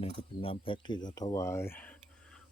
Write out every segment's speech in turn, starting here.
นี่ก็เป็นน้ำแพ็กที่จะถวาย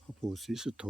พระปู่ศรีสุโธ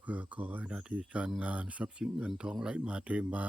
เพื่อขอให้หน้าที่การงานทรัพย์สินเงินทองไหลมาเทมา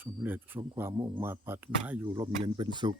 สำเร็จสมความมุ่งมาปรารถนาอยู่ร่มเย็นเป็นสุข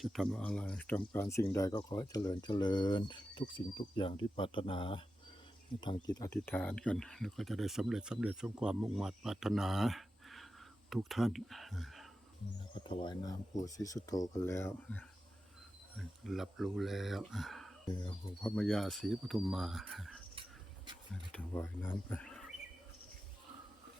จะทำอะไรทำการสิ่งใดก็ขอเจริญเจริญ ทุกสิ่งทุกอย่างที่ปรารถนาทางจิตอธิษฐานกัน แล้วก็จะได้สำเร็จสำเร็จสมความมุ่งมาปรารถนาทุกท่านแล้วก็ถวายน้ำปู่ศรีสุโธกันแล้ว รับรู้แล้วอะเออของพระมยาศรีปทุมมาอะถวายน้ำไป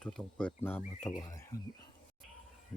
จะต้องเปิดน้ำมาถวาย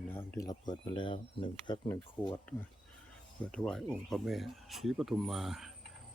น้ำที่เราเปิดไปแล้วหนึ่งแพ็คหนึ่งขวด เปิดถวายองค์พระแม่ศรีปทุมมา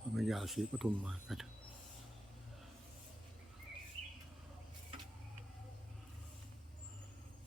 พระมยาศรีปทุมมากัน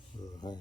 เพื่อให้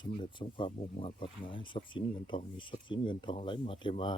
สำเร็จสมความมุ่งมาตรปรารถนาทรัพย์สินเงินทองมีทรัพย์สินเงินทองไหลมาเทมา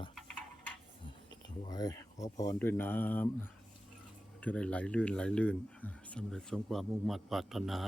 ถวายขอพรด้วยน้ำจะได้ไหลลื่นไหลลื่นสำเร็จสมความมุ่งมาตรปรารถนา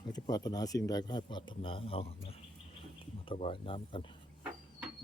เราจะปรารถนาสิ่งใดก็ให้ปรารถนาเอานะมาถวายน้ำกัน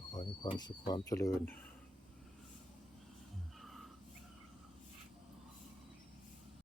ขอให้ความสุขความเจริญ